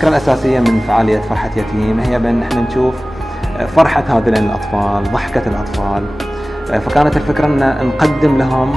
الفكرة الأساسية من فعالية فرحة يتيم هي بأن إحنا نشوف فرحة هذين الأطفال ضحكة الأطفال. فكانت الفكرة أن نقدم لهم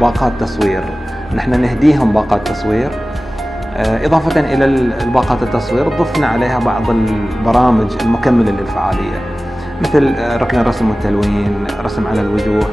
باقات تصوير. نحن نهديهم باقات تصوير. إضافة إلى الباقات التصوير ضفنا عليها بعض البرامج المكملة للفعالية. مثل ركن الرسم والتلوين رسم على الوجوه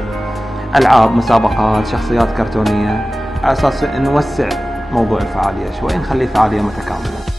ألعاب مسابقات شخصيات كرتونية على أساس نوسع موضوع الفعالية شوي نخلي فعالية متكاملة.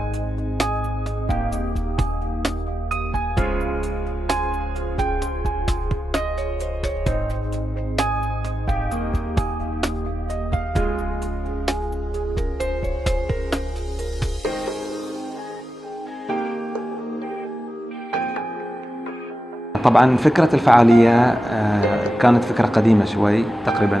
طبعا فكرة الفعالية آه، كانت فكرة قديمة شوي تقريبا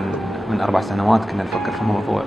من أربع سنوات كنا نفكر في الموضوع.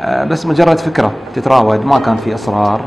آه، بس مجرد فكرة تتراود ما كان في إصرار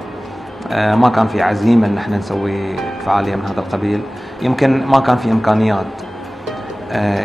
آه، ما كان في عزيمة أن إحنا نسوي فعالية من هذا القبيل. يمكن ما كان في إمكانيات.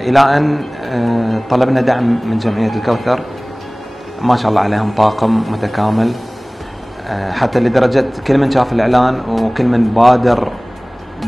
إلى أن طلبنا دعم من جمعية الكوثر. ما شاء الله عليهم طاقم متكامل. حتى لدرجة كل من شاف الإعلان وكل من بادر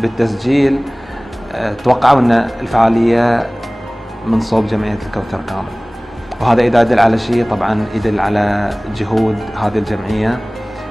بالتسجيل توقعوا أن الفعالية من صوب جمعية الكوثر كامل وهذا إذا يدل على شيء طبعا يدل على جهود هذه الجمعية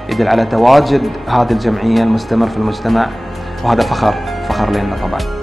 يدل على تواجد هذه الجمعية المستمر في المجتمع وهذا فخر فخر لنا طبعا.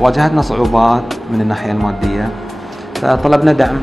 واجهتنا صعوبات من الناحية المادية فطلبنا دعم.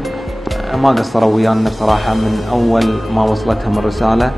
ما قصروا ويانا بصراحة من أول ما وصلتهم الرسالة.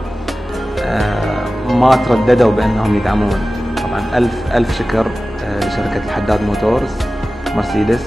آه، ما ترددوا بأنهم يدعمون. طبعا ألف ألف شكر آه، لشركة الحداد موتورز مرسيدس.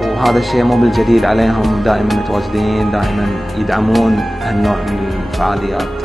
وهذا الشيء مو بالجديد عليهم. دائما متواجدين دائما يدعمون هالنوع من الفعاليات.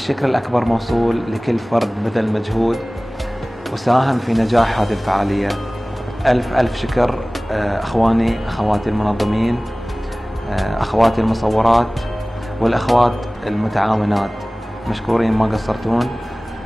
الشكر الأكبر موصول لكل فرد بذل مجهود وساهم في نجاح هذه الفعالية. ألف ألف شكر آه، أخواني أخواتي المنظمين آه، أخواتي المصورات والأخوات المتعاونات. مشكورين ما قصرتون.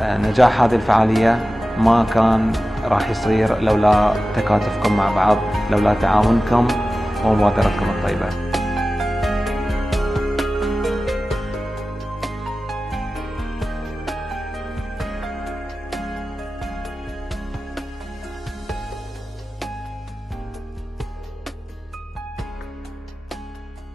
آه، نجاح هذه الفعالية ما كان راح يصير لولا تكاتفكم مع بعض لولا تعاونكم ومبادرتكم الطيبة.